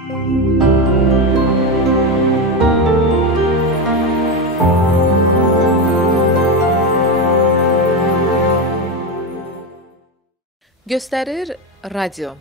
Göstərir radio.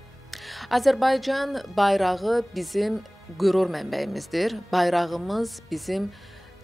Azərbaycan bayrağı bizim qürur mənbəyimizdir. Bayrağımız bizim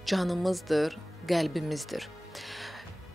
canımızdır, qəlbimizdir.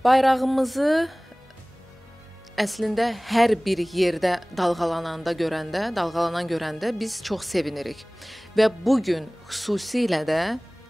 Bayrağımızı əslində hər bir yerdə dalğalananda görəndə, dalğalanan görəndə biz çox sevinirik. Və bu gün xüsusilə də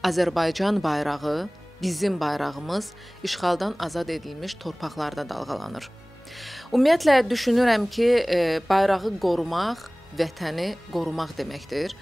Azərbaycan bayrağı, bizim bayrağımız işğaldan azad edilmiş torpaqlarda dalğalanır. Ümumiyyətlə düşünürəm ki, e, bayrağı qorumaq vətəni qorumaq deməkdir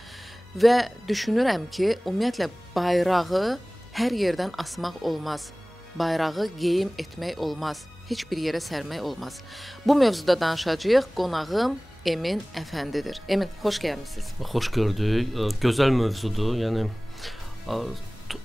və düşünürəm ki, ümumiyyətlə bayrağı hər yerdən asmaq olmaz. Bayrağı geyim etmək olmaz heç bir yerə sərmək olmaz. Bu mövzuda danışacağıq. Qonağım Emin Əfəndidir. Emin, xoş gəlmisiniz. Xoş gördük. Gözəl mövzudur. Yəni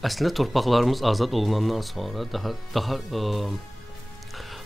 əslində torpaqlarımız azad olunandan sonra daha daha ə,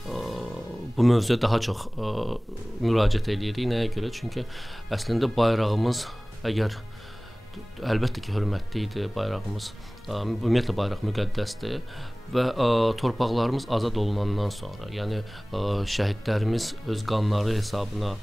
ə, bu mövzuya daha çox ə, müraciət eləyirik. Nəyə görə? Çünki əslində bayrağımız əgər əlbəttə ki, hörmətli idi bayrağımız. Ümumiyyətlə bayraq müqəddəsdir və ə, torpaqlarımız azad olunandan sonra, yəni ə, şəhidlərimiz öz qanları hesabına,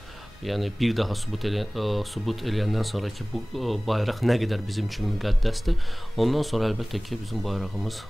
yəni bir daha sübut eləyən ə, sübut eləyəndən sonra ki, bu ə, bayraq nə qədər bizim üçün müqəddəsdir, ondan sonra əlbəttə ki, bizim bayrağımız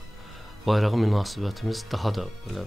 bayrağa münasibətimiz daha da belə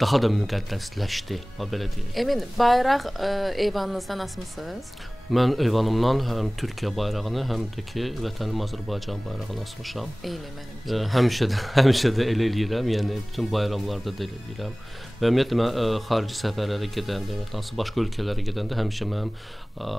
daha da müqəddəsləşdi, ha belə deyək. Emin, bayraq ə, eyvanınızdan asmısınız? Mən eyvanımdan həm Türkiyə bayrağını, həm də ki, vətənim Azərbaycan bayrağını asmışam. Eyni mənim. Ə, həmişə də həmişə də elə eləyirəm, yəni bütün bayramlarda da elə eləyirəm. Və ümumiyyətlə mən ə, xarici səfərlərə gedəndə, ümumiyyətlə hansı başqa ölkələrə gedəndə həmişə mənim ə,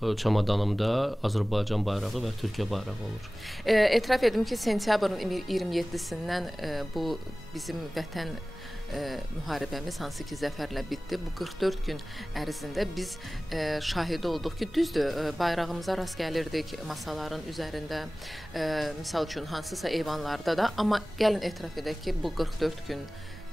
çamadanımda Azərbaycan bayrağı və Türkiyə bayrağı olur. E, etiraf edim ki, sentyabrın 27-sindən e, bu bizim vətən ə, müharibəmiz hansı ki zəfərlə bitdi. Bu 44 gün ərzində biz ə, şahidi olduq ki, düzdür, ə, bayrağımıza rast gəlirdik masaların üzərində, ə, misal üçün hansısa eyvanlarda da, amma gəlin etiraf edək ki, bu 44 gün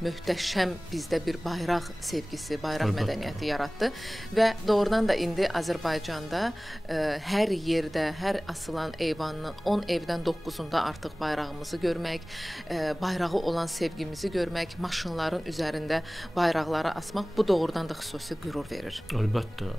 möhtəşəm bizdə bir bayraq sevgisi, bayraq Əlbəttə. mədəniyyəti yaratdı və doğrudan da indi Azərbaycanda ə, e, hər yerdə, hər asılan eyvanın 10 evdən 9-unda artıq bayrağımızı görmək, ə, e, bayrağı olan sevgimizi görmək, maşınların üzərində bayraqları asmaq bu doğrudan da xüsusi qürur verir. Əlbəttə.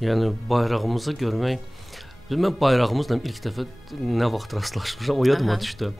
Yəni bayrağımızı görmək Mən bayrağımızla ilk dəfə nə vaxt rastlaşmışam, o yadıma Aha. düşdü.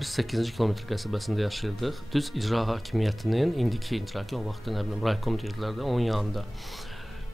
Biz 8-ci kilometr qəsəbəsində yaşayırdıq. Düz icra hakimiyyətinin indiki icra ki, o vaxt nə bilim raykom deyirdilər də, onun yanında.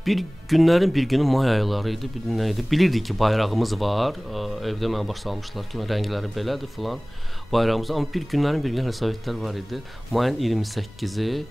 Bir günlərin bir günü may ayları idi, bir nə idi? Bilirdik ki, bayrağımız var. Evdə mənə baş salmışlar ki, rəngləri belədir filan. Bayrağımız, amma bir günlərin bir günü rəsavətlər var idi. Mayın 28-i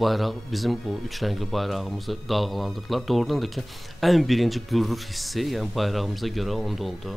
bayraq bizim bu üç rəngli bayrağımızı dalğalandırdılar. Doğrudan da ki, ən birinci qürur hissi, yəni bayrağımıza görə onda oldu.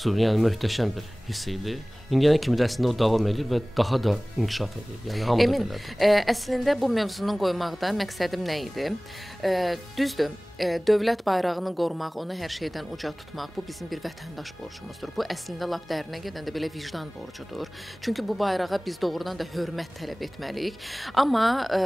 Suriya yəni möhtəşəm bir hiss idi. İndiyənə kimi də əslində o davam edir və daha da inkişaf edir. Yəni hamı Emin, da belədir. Ə, e, əslində bu mövzunu qoymaqda məqsədim nə idi? Ə, e, düzdür, ə, e, dövlət bayrağını qorumaq, onu hər şeydən uca tutmaq bu bizim bir vətəndaş borcumuzdur. Bu əslində lap dərinə gedəndə belə vicdan borcudur. Çünki bu bayrağa biz doğrudan da hörmət tələb etməliyik. Amma ə,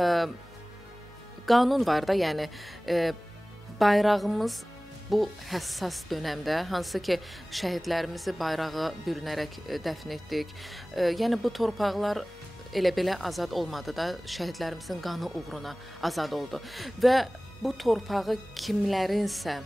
qanun var da, yəni ə, bayrağımız bu həssas dövrdə hansı ki şəhidlərimizi bayrağı bürünərək e, dəfn etdik. E, yəni bu torpaqlar elə belə azad olmadı da, şəhidlərimizin qanı uğruna azad oldu. Və bu torpağı kimlərinsə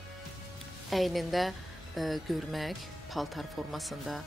əynində ə, e, görmək paltar formasında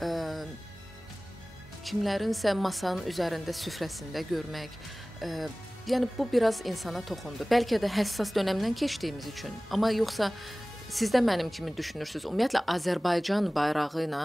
ə, kimlərinsə masanın üzərində süfrəsində görmək ə, Yəni bu biraz insana toxundu. Bəlkə də həssas dövrdən keçdiyimiz üçün, amma yoxsa siz də mənim kimi düşünürsüz. Ümumiyyətlə Azərbaycan bayrağı ilə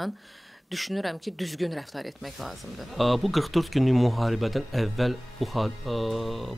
düşünürəm ki, düzgün rəftar etmək lazımdır. Bu 44 günlük müharibədən əvvəl bu hal,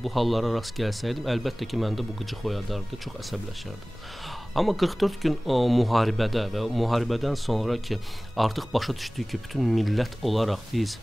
bu hallara rast gəlsəydim, əlbəttə ki, məndə bu qıcıq oyadardı, çox əsəbləşərdim. Amma 44 gün o müharibədə və müharibədən sonra ki, artıq başa düşdük ki, bütün millət olaraq biz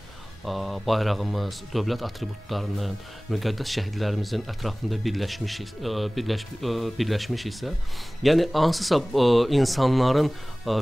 bayrağımız, dövlət atributlarının, müqəddəs şəhidlərimizin ətrafında birləşmişik, birləş, birləşmişiksə, yəni hansısa insanların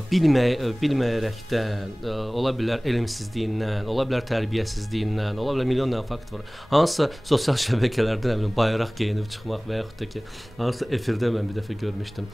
bilməy bilməyərəkdən, ola bilər elmsizliyindən, ola bilər tərbiyəsizliyindən, ola bilər milyon dənə faktor var. Hansısa sosial şəbəkələrdə nə bilim bayraq geyinib çıxmaq və yaxud da ki, hansısa efirdə mən bir dəfə görmüşdüm.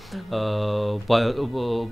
Bay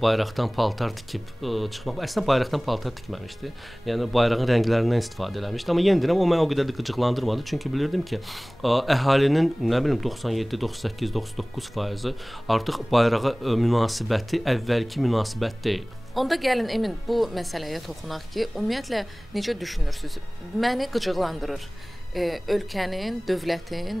bayraqdan paltar tikib çıxmaq. Əslində bayraqdan paltar tikməmişdi. Yəni bayrağın rənglərindən istifadə eləmişdi. Amma yenə deyirəm, o məni o qədər də qıcıqlandırmadı. Çünki bilirdim ki, əhalinin nə bilim 97, 98, 99% artıq bayrağa münasibəti əvvəlki münasibət deyil. Onda gəlin Emin bu məsələyə toxunaq ki, ümumiyyətlə necə düşünürsüz? Məni qıcıqlandırır. E, ölkənin, dövlətin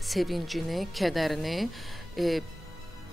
sevincini, kədərini e,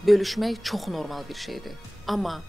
bölüşmək çox normal bir şeydir. Amma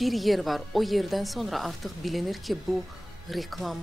bir yer var. O yerdən sonra artıq bilinir ki, bu reklam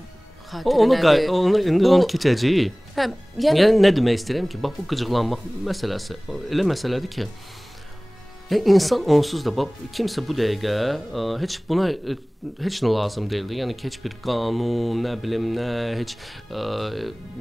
xatirinədir. Onu onu indi onu keçəcəyik. Hə, yəni, yəni nə demək istəyirəm ki, bax bu qıcıqlanmaq məsələsi elə məsələdir ki, Yəni insan onsuz da bax kimsə bu dəqiqə ə, heç buna ə, heç nə lazım deyildi. Yəni heç bir qanun, nə bilim, nə heç ə,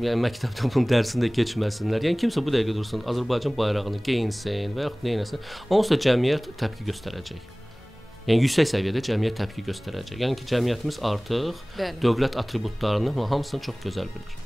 yəni məktəbdə bunun dərsində keçməsinlər. Yəni kimsə bu dəqiqə dursun, Azərbaycan bayrağını geyinsin və yaxud nə etsin, onsuz da cəmiyyət təpki göstərəcək. Yəni yüksək səviyyədə cəmiyyət təpki göstərəcək. Yəni ki, cəmiyyətimiz artıq Bəli. dövlət atributlarını hamısını çox gözəl bilir.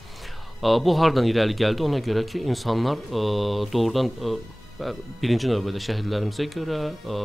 Bu hardan irəli gəldi? Ona görə ki, insanlar ə, doğrudan ə, birinci növbədə şəhidlərimizə görə, ə,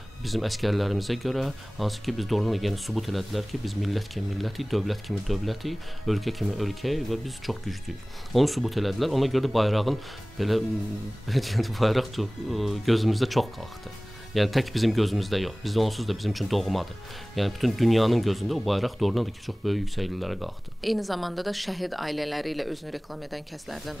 bizim əskərlərimizə görə, hansı ki biz doğrudan da yenə sübut elədilər ki, biz millət kimi millətik, dövlət kimi dövlətik, ölkə kimi ölkəyik və biz çox güclüyük. Onu sübut elədilər. Ona görə də bayrağın belə belə deyəndə bayraq çox gözümüzdə çox qalxdı. Yəni tək bizim gözümüzdə yox. Bizdə onsuz da bizim üçün doğmadır. Yəni bütün dünyanın gözündə o bayraq doğrudan da ki, çox böyük yüksəkliklərə qalxdı. Eyni zamanda da şəhid ailələri ilə özünü reklam edən kəslərdən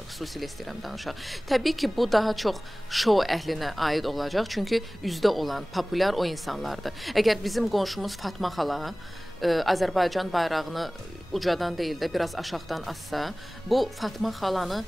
xüsusilə istəyirəm danışaq. Təbii ki, bu daha çox şou əhlinə aid olacaq, çünki üzdə olan populyar o insanlardır. Əgər bizim qonşumuz Fatma xala ə, e, Azərbaycan bayrağını ucadan deyil də biraz aşağıdan assa, bu Fatma xalanı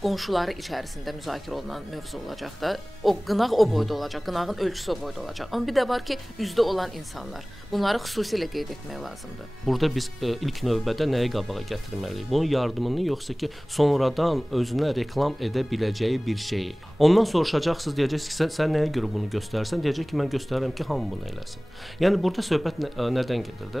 qonşuları içərisində müzakirə olunan mövzu olacaq da. O qınaq o boyda olacaq, qınağın ölçüsü o boyda olacaq. Amma bir də var ki, üzdə olan insanlar. Bunları xüsusilə qeyd etmək lazımdır. Burada biz e, ilk növbədə nəyi qabağa gətirməliyik? Bunun yardımını yoxsa ki, sonradan özünə reklam edə biləcəyi bir şeyi. Ondan soruşacaqsınız, deyəcəksiniz ki, sən, sən nəyə görə bunu göstərsən? Deyəcək ki, mən göstərirəm ki, hamı bunu eləsin. Yəni burada söhbət nə, ə, nədən gedir də?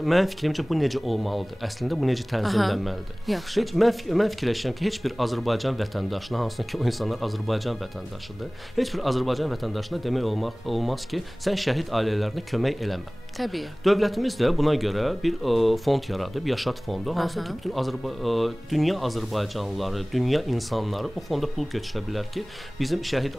Mənim fikrimcə bu necə olmalıdır? Əslində bu necə tənzimlənməlidir? Aha, yaxşı. Heç mən mən fikirləşirəm ki, heç bir Azərbaycan vətəndaşına, hansına ki o insanlar Azərbaycan vətəndaşıdır, heç bir Azərbaycan vətəndaşına demək olmaq olmaz ki, sən şəhid ailələrinə kömək eləmə. Təbii. Dövlətimiz də buna görə bir ə, fond yaradıb, Yaşad fondu, hansı ki bütün Azərba ə, dünya Azərbaycanlıları, dünya insanları o fonda pul köçürə bilər ki, bizim şəhid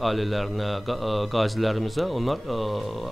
ailələrinə, qa qazilərimizə onlar ə,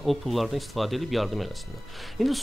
o pullardan istifadə edib yardım eləsinlər. İndi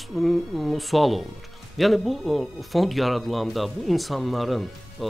sual olunur. Yəni bu ə, fond yaradılanda bu insanların ə,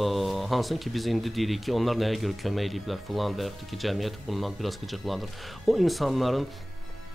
hansın ki biz indi deyirik ki, onlar nəyə görə kömək ediblər filan və yaxud ki, cəmiyyət bundan biraz qıcıqlanır. O insanların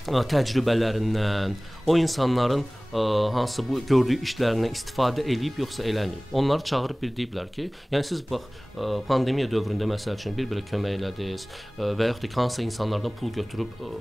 təcrübələrindən, o insanların ə, hansı bu gördüyü işlərindən istifadə eləyib yoxsa eləməyib. Onları çağırıb bir deyiblər ki, yəni siz bax ə, pandemiya dövründə məsəl üçün bir belə kömək elədiniz ə, və yaxud da hansısa insanlardan pul götürüb ə,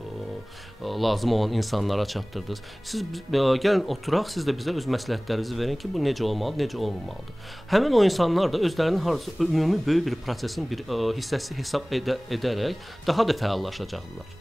ə, lazım olan insanlara çatdırdınız. Siz ə, gəlin oturaq, siz də bizə öz məsləhətlərinizi verin ki, bu necə olmalı, necə olmamalıdır. Həmin o insanlar da özlərinin harcı ümumi böyük bir prosesin bir ə, hissəsi hesab edə, edərək daha da fəallaşacaqlar.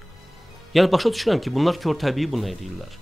Yəni başa düşürəm ki, bunlar kör təbii bunu edirlər.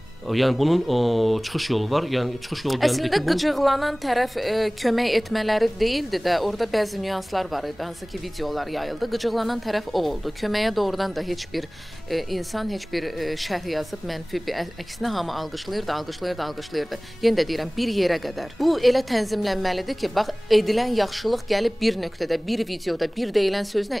Yəni bunun o, çıxış yolu var. Yəni çıxış yolu deyəndə bu qıcıqlanan tərəf e, kömək etmələri deyildi də, orada bəzi nüanslar var idi. Hansı ki, videolar yayıldı. Qıcıqlanan tərəf o oldu. Köməyə doğrudan da heç bir e, insan heç bir e, şərh yazıb mənfi bir əksinə hamı alqışlayırdı, alqışlayırdı, alqışlayırdı. Yenə də deyirəm, bir yerə qədər. Bu elə tənzimlənməlidir ki, bax edilən yaxşılıq gəlib bir nöqtədə, bir videoda, bir deyilən sözlə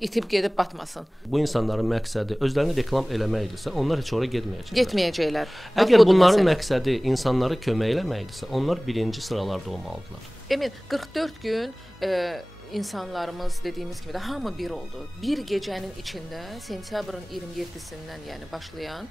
itib gedib batmasın. Bu insanların məqsədi özlərini reklam eləməkdirsə, onlar heç ora getməyəcəklər. Getməyəcəklər. Əgər bunların məsələ. məqsədi insanlara kömək eləməkdirsə, onlar birinci sıralarda olmalıdırlar. Emin 44 gün e, insanlarımız dediyimiz kimi də hamı bir oldu. Bir gecənin içində sentyabrın 27-sindən, yəni başlayan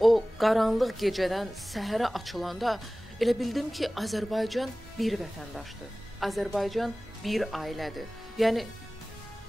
o qaranlıq gecədən səhərə açılanda elə bildim ki, Azərbaycan bir vətəndaşdır. Azərbaycan bir ailədir. Yəni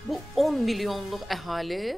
bu 10 milyonluq əhali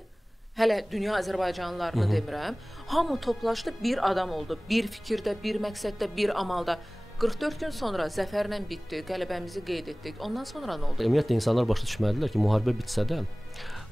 hələ dünya Azərbaycanlılarını Hı -hı. demirəm, hamı toplaşdı, bir adam oldu, bir fikirdə, bir məqsəddə, bir amalda. 44 gün sonra zəfərlə bitdi, qələbəmizi qeyd etdik. Ondan sonra nə oldu? Ümumiyyətlə insanlar başa düşməlidirlər ki, müharibə bitsə də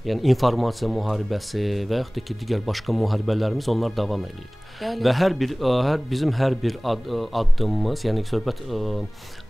Yəni informasiya müharibəsi və yaxud da ki, digər başqa müharibələrimiz onlar davam eləyir. Bəli. Və hər bir ə, hər bizim hər bir ad, ə, addımımız, yəni söhbət ə,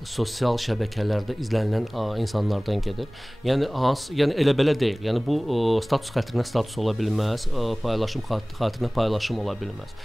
sosial şəbəkələrdə izlənilən ə, insanlardan gedir. Yəni hansı, yəni elə belə deyil. Yəni bu ə, status xətrinə status ola bilməz, ə, paylaşım xətrinə paylaşım ola bilməz.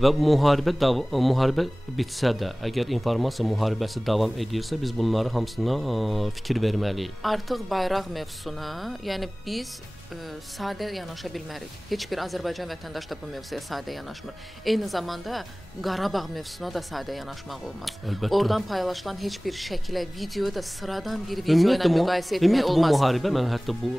Və müharibə müharibə bitsə də, əgər informasiya müharibəsi davam edirsə, biz bunları hamısına ə, fikir verməliyik. Artıq bayraq mövzusuna, yəni biz ə, sadə yanaşa bilmərik. Heç bir Azərbaycan vətəndaşı da bu mövzuya sadə yanaşmır. Eyni zamanda Qarabağ mövzusuna da sadə yanaşmaq olmaz. Əlbəttə. Oradan paylaşılan heç bir şəkilə, videoya da sıradan bir video ilə müqayisə etmək olmaz. Bu müharibə mən hətta bu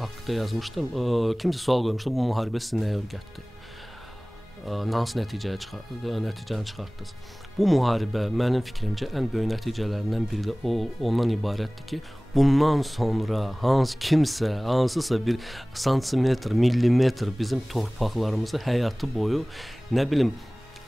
haqqda yazmışdım. Ə, kimsə sual qoymuşdu, bu müharibə sizə nəyə öyrətdi? Hansı nəticəyə çıxar nəticəni çıxartdınız. Bu müharibə mənim fikrimcə ən böyük nəticələrindən biri də o ondan ibarətdir ki, bundan sonra hansı kimsə, hansısa bir santimetr, millimetr bizim torpaqlarımızı həyatı boyu nə bilim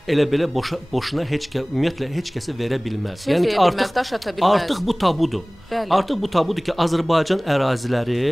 elə belə boşa boşuna heç kə ümumiyyətlə heç kəsə verə bilməz. Söz yəni ki, artıq bilməz. Artıq bu tabudur. Bəli. Artıq bu tabudur ki, Azərbaycan əraziləri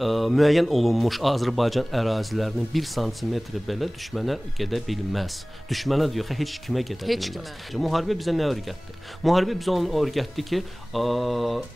müəyyən olunmuş Azərbaycan ərazilərinin 1 sm belə düşmənə gedə bilməz. Düşmənə də yox, heç kimə gedə heç bilməz. Kimə. Müharibə bizə nə öyrətdi? Müharibə bizə onu öyrətdi ki, ə,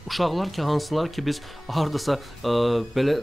uşaqlar ki, hansılar ki biz hardasa ə, belə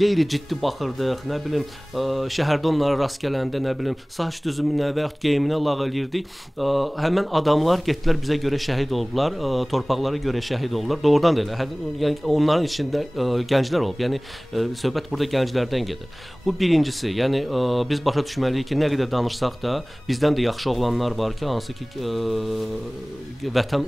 qeyri-ciddi baxırdıq, nə bilim, ə, şəhərdə onlara rast gələndə, nə bilim, saç düzümünə və yaxud geyiminə lağ eləyirdik. Ə, həmin adamlar getdilər bizə görə şəhid oldular, ə, torpaqlara görə şəhid oldular. Doğrudan da elə. Yəni onların içində ə, gənclər olub. Yəni Yəni e, söhbət burada gənclərdən gedir. Bu birincisi, yəni e, biz başa düşməliyik ki, nə qədər danışsaq da bizdən də yaxşı oğlanlar var ki, hansı ki e, vətən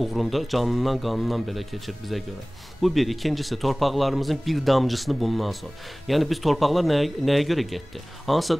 uğrunda canından, qanından belə keçir bizə görə. Bu bir, ikincisi torpaqlarımızın bir damcısını bundan sonra. Yəni biz torpaqlar nəyə, nəyə görə getdi? Hansısa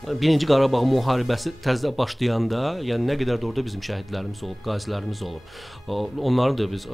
Birinci Qarabağ müharibəsi təzə başlayanda, yəni nə qədər də orada bizim şəhidlərimiz olub, qazilərimiz olub. Onları da biz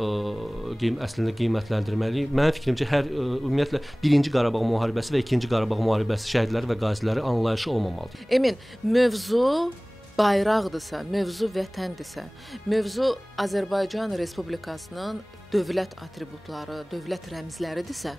qeym əslində qiymətləndirməliyik. Mənim fikrimcə hər ümumiyyətlə birinci Qarabağ müharibəsi və ikinci Qarabağ müharibəsi şəhidləri və qaziləri anlayışı olmamalıdır. Emin, mövzu bayraqdırsa, mövzu vətəndirsə, mövzu Azərbaycan Respublikasının dövlət atributları, dövlət rəmzləridirsə,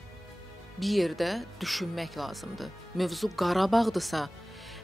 bir yerdə düşünmək lazımdır. Mövzu Qarabağdırsa,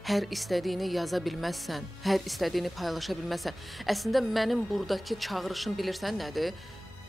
hər istədiyini yaza bilməzsən, hər istədiyini paylaşa bilməzsən. Əslində mənim burdakı çağırışım bilirsən nədir?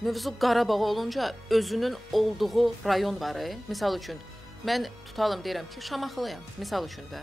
Mövzu Qarabağ olunca özünün olduğu rayon var. E? Məsəl üçün mən tutalım deyirəm ki, Şamaxılıyam, misal üçün də.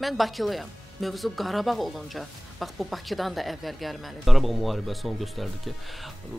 Mən Bakılıyam. Mövzu Qarabağ olunca Bax bu Bakıdan da əvvəl gəlməlidir. Qarabağ müharibəsi onu göstərdi ki,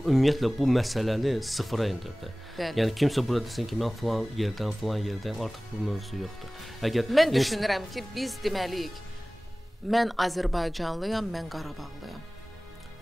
ümumiyyətlə bu məsələni sıfıra endirdi. Bəli. Yəni kimsə burada desin ki, mən falan yerdən, falan yerdən artıq bu mövzu yoxdur. Əgər Mən düşünürəm ki, biz deməliyik, mən Azərbaycanlıyam, mən Qarabağlıyam.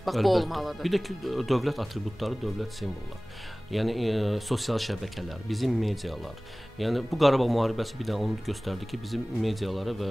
Bax Əlbəttə. bu olmalıdır. Bir də ki, dövlət atributları, dövlət simvolları. Yəni e, sosial şəbəkələr, bizim medialar. Yəni bu Qarabağ müharibəsi bir də onu göstərdi ki, bizim medialara və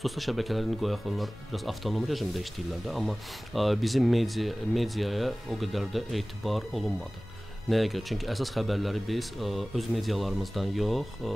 Sosial şəbəkələrini qoyaq, onlar biraz avtonom rejimdə işləyirlər də, amma ə, bizim media mediaya o qədər də etibar olunmadı. Nəyə görə? Çünki əsas xəbərləri biz ə, öz medialarımızdan yox, ə,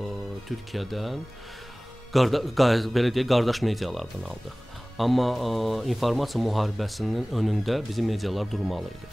Türkiyədən qarda, belə deyək, qardaş medialardan aldıq. Amma ə, informasiya müharibəsinin önündə bizim medialar durmalı idi.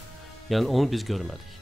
Yəni onu biz görmədik.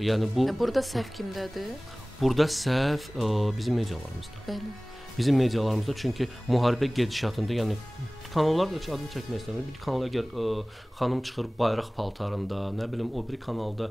Yəni bu Burada səhv kimdədir? Burada səhv ə, bizim medialarımızda. Bəli bizim medialarımızda çünki müharibə gedişatında, yəni kanallar da adını çəkmək istəmirəm. Bir kanal əgər ə, xanım çıxır bayraq paltarında, nə bilim o biri kanalda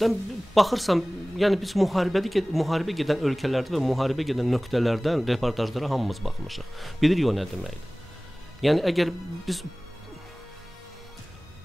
dən baxırsam, yəni biz müharibədə müharibə gedən ölkələrdə və müharibə gedən nöqtələrdən reportajlara hamımız baxmışıq. Bilirik o nə deməkdir. Yəni əgər biz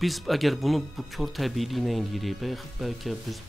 biz əgər bunu bu kör təbiiliklə eləyirik, bəlkə biz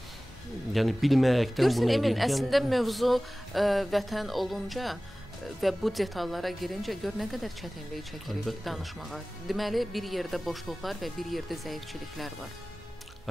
yəni bilməkdən Görsən, bunu emin, əslində yəni, mövzu ə, vətən olunca ə, və bu detallara girincə gör nə qədər çətinlik çəkirik Əlbəttə. danışmağa. Deməli, bir yerdə boşluqlar və bir yerdə zəifçiliklər var.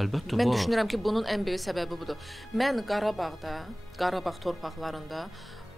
Əlbəttə Mən var. düşünürəm ki, bunun ən böyük səbəbi budur. Mən Qarabağda, Qarabağ torpaqlarında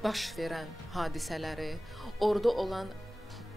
baş verən hadisələri, orada olan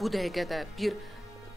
bu dəqiqədə bir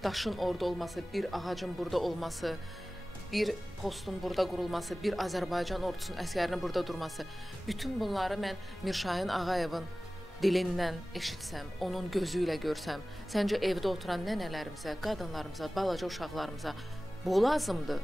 daşın orada olması, bir ağacın burada olması, bir postun burada qurulması, bir Azərbaycan ordusunun əsgərinin burada durması, bütün bunları mən Mirşahin Ağayevin dilindən eşitsəm, onun gözü ilə görsəm, səncə evdə oturan nənələrimizə, qadınlarımıza, balaca uşaqlarımıza bu lazımdır?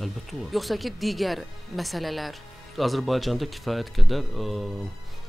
Əlbəttə olar. Yoxsa ki digər məsələlər Azərbaycanda kifayət qədər ə,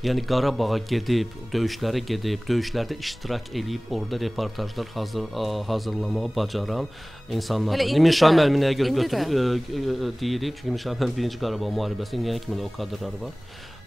yəni Qarabağa gedib, döyüşlərə gedib, döyüşlərdə iştirak eləyib, orada reportajlar hazır ə, hazırlamağı bacaran insanlar. Nimin Şah müəllimi nəyə görə götür deyirik? Çünki Nimin Şah müəllim 1-ci Qarabağ müharibəsində indiyənə kimi də o kadrlar var.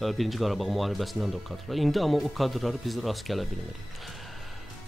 1-ci Qarabağ müharibəsindən də o kadrlar. İndi amma o kadrları biz rast gələ bilmirik.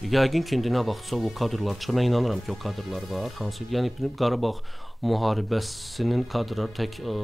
Yəqin ki, indi nə vaxtsa o kadrlar çıxır. Mən inanıram ki, o kadrlar var. Hansı, yəni Qarabağ müharibəsinin kadrları tək ə,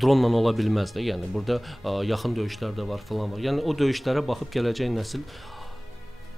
dronla ola bilməz də. Yəni burada ə, yaxın döyüşlər də var falan var. Yəni o döyüşlərə baxıb gələcək nəsil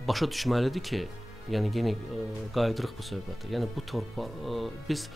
başa düşməlidir ki, yəni yenə qayıdırıq bu söhbətə. Yəni bu torpaq biz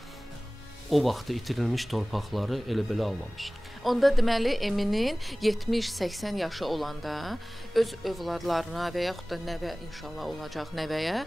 o vaxtı itirilmiş torpaqları elə belə almamışıq. Onda deməli Eminin 70-80 yaşı olanda öz övladlarına və yaxud da nəvə inşallah olacaq nəvəyə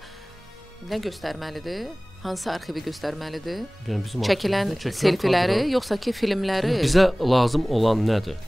nə göstərməlidir? Hansı arxivi göstərməlidir? Yəni bizim çəkilən, çəkilən selfiləri, kadrlar. yoxsa ki filmləri? Bizə lazım olan nədir?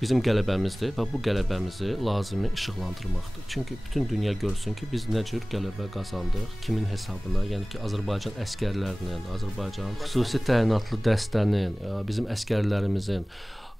bizim qələbəmizdir və bu qələbəmizi lazımi işıqlandırmaqdır. Çünki bütün dünya görsün ki, biz nə cür qələbə qazandıq, kimin hesabına, yəni ki, Azərbaycan əskərlərinin, Azərbaycan xüsusi təyinatlı dəstənin, bizim əskərlərimizin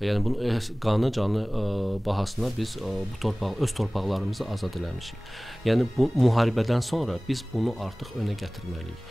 Yəni bunu e, qanı canı ə, bahasına biz ə, bu torpaq öz torpaqlarımızı azad eləmişik. Yəni bu müharibədən sonra biz bunu artıq önə gətirməliyik.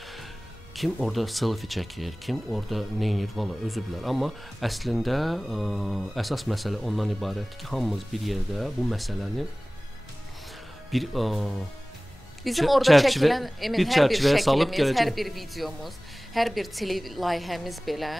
Kim orada selfie çəkir, kim orada nə edir, valla özü bilər. Amma əslində ə, əsas məsələ ondan ibarətdir ki, hamımız bir yerdə bu məsələni bir ə, Bizim orada çərçivə, çəkilən Emin hər bir şəklimiz, hər bir videomuz, hər bir tele layihəmiz belə,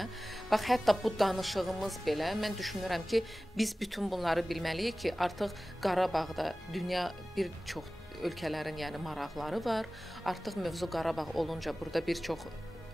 bax hətta bu danışığımız belə mən düşünürəm ki, biz bütün bunları bilməliyik ki, artıq Qarabağda dünya bir çox ölkələrin yəni maraqları var. Artıq mövzu Qarabağ olunca burada bir çox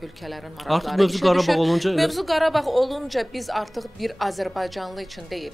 ölkələrin maraqları. Artıq mövzu Qarabağ düşür. olunca mövzu Qarabağ olunca biz artıq bir Azərbaycanlı üçün deyil,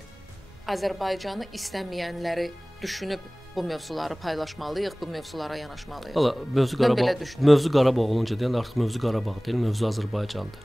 Azərbaycanı istəməyənləri düşünüb bu mövzuları paylaşmalıyıq, bu mövzulara yanaşmalıyıq. Valla mövzu Qarabağ mövzu Qarabağ olunca deyən artıq mövzu Qarabağ deyil, mövzu Azərbaycandır.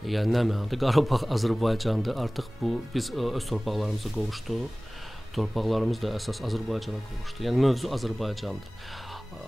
Yəni nə mənada Qarabağ Azərbaycandır. Artıq bu biz ə, öz torpaqlarımıza qovuşduq torpaqlarımız da əsas Azərbaycana qovuşdu. Yəni mövzu Azərbaycandır.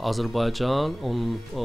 Azərbaycan, onun o,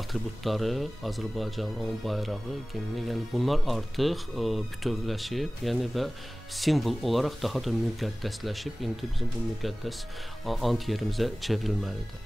atributları, Azərbaycan, onun bayrağı, gimni, yəni bunlar artıq ə, bütövləşib, yəni və simvol olaraq daha da müqəddəsləşib. İndi bizim bu müqəddəs ant yerimizə çevrilməlidir.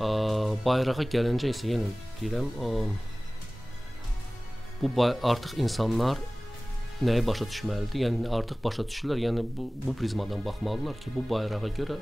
Ə, bayrağa gəlincə isə yenə deyirəm, ə, bu artıq insanlar nəyi başa düşməlidir? Yəni artıq başa düşürlər. Yəni bu bu prizmadan baxmalılar ki, bu bayrağa görə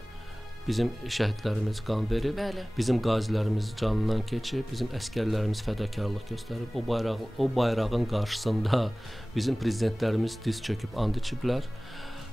bizim şəhidlərimiz qan verib, Bəli. bizim qazilərimiz canından keçib, bizim əskərlərimiz fədakarlıq göstərib. O bayraq o bayrağın qarşısında bizim prezidentlərimiz diz çöküb and içiblər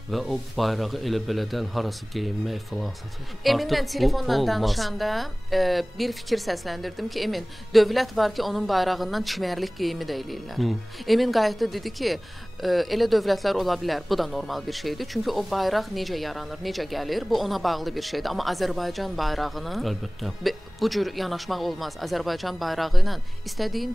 və o bayrağı elə belədən harası geyinmək falan satır. Emin mən telefonla danışanda e, bir fikir səsləndirdim ki, Emin, dövlət var ki, onun bayrağından çimərlik geyimi də eləyirlər. Hı. Emin qayıtdı dedi ki, e, elə dövlətlər ola bilər. Bu da normal bir şeydir. Çünki o bayraq necə yaranır, necə gəlir, bu ona bağlı bir şeydir. Amma Azərbaycan bayrağını əlbəttə bu cür yanaşmaq olmaz. Azərbaycan bayrağı ilə istədiyin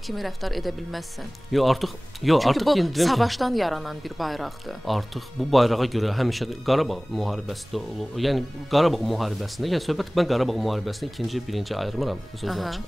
kimi rəftar edə bilməzsən. Yox, artıq yox, Çünki artıq bu savaşdan ki, yaranan bir bayraqdır. Artıq bu bayrağa görə həmişə Qarabağ müharibəsi də olur. Yəni Qarabağ müharibəsində, yəni söhbət mən Qarabağ müharibəsini ikinci, birinci ayırmıram sözünü açıq.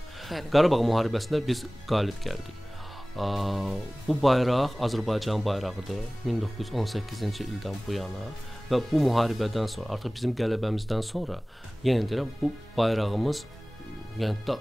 Qarabağ müharibəsində biz qalib gəldik. Bu bayraq Azərbaycan bayrağıdır 1918-ci ildən bu yana və bu müharibədən sonra artıq bizim qələbəmizdən sonra yenə deyirəm bu bayrağımız yəni da,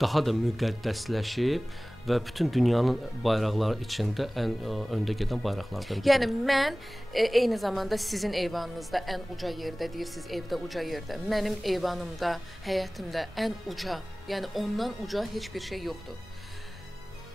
daha da müqəddəsləşib və bütün dünyanın bayraqları içində ən ə, öndə gedən bayraqlardan biridir. Yəni mən e, eyni zamanda sizin eyvanınızda ən uca yerdə deyirsiniz, evdə uca yerdə. Mənim eyvanımda, həyətimdə ən uca, yəni ondan uca heç bir şey yoxdur.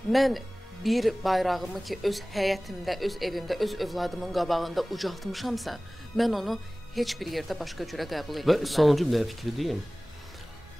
Mən bir bayrağımı ki öz həyətimdə, öz evimdə, öz övladımın qabağında ucaltmışamsa, mən onu heç bir yerdə başqa cürə qəbul bilmərəm. Və sonuncu bir fikri deyim.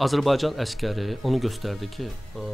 Azərbaycan əskəri onu göstərdi ki, ə,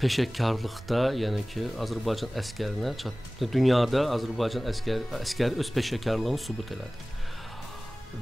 peşəkarlıqda, yəni ki, Azərbaycan əskərinə çat dünyada Azərbaycan əskəri əskəri öz peşəkarlığını sübut elədi.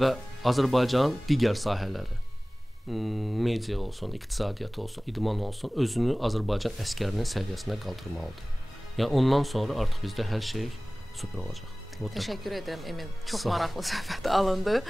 Və Azərbaycan digər sahələri media olsun, iqtisadiyyat olsun, idman olsun, özünü Azərbaycan əskərinin səviyyəsinə qaldırmalıdır. Yəni ondan sonra artıq bizdə hər şey super olacaq. Təşəkkür edirəm Emin. Çox Sağ maraqlı söhbət alındı.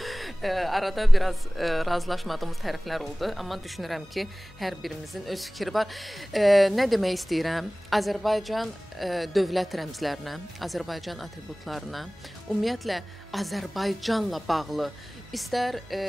E, arada biraz e, razılaşmadığımız tərəflər oldu, amma düşünürəm ki, hər birimizin öz fikri var. E, nə demək istəyirəm? Azərbaycan e, dövlət rəmzlərinə, Azərbaycan atributlarına, ümumiyyətlə Azərbaycanla bağlı istər e,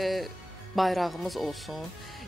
bayrağımız olsun,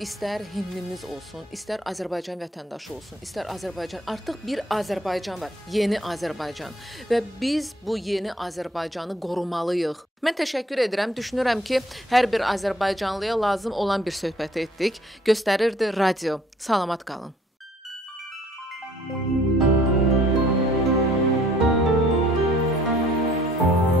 istər himnimiz olsun, istər Azərbaycan vətəndaşı olsun, istər Azərbaycan, artıq bir Azərbaycan var, yeni Azərbaycan və biz bu yeni Azərbaycanı qorumalıyıq. Mən təşəkkür edirəm. Düşünürəm ki, hər bir azərbaycanlıya lazım olan bir söhbət etdik. Göstərirdi radio. Salamat qalın.